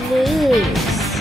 lose.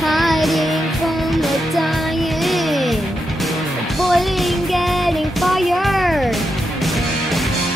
Hiding from the dying, avoiding getting fired.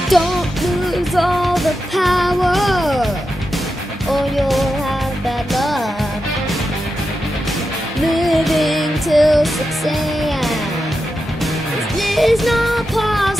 Don't lose all the power, or you'll have bad luck. Living till 6 a.m. This is not possible.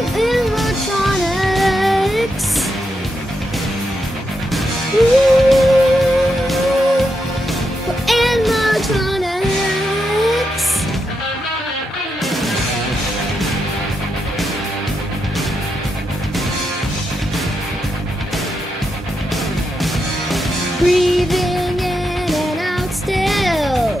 Breathing in and out still,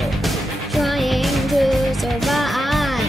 trying to survive.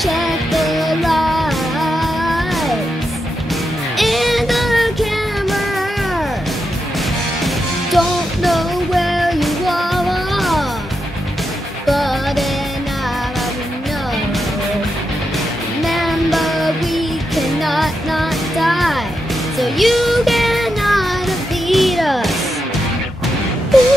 Check the lights in the camera. Don't know where you are, but in I know. Remember, we cannot not die, so you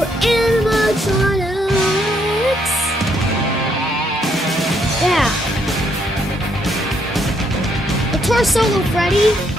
we're animatronics. Yeah. Guitar solo, Freddy.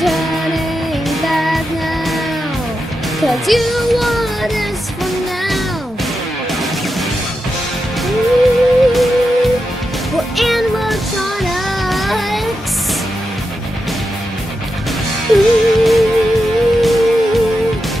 Turning back now, cause you want us for now. Ooh, we're animatronics. Ooh,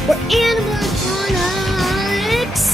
we're animatronics.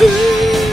Ooh,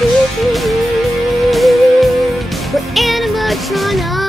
we're animatronics.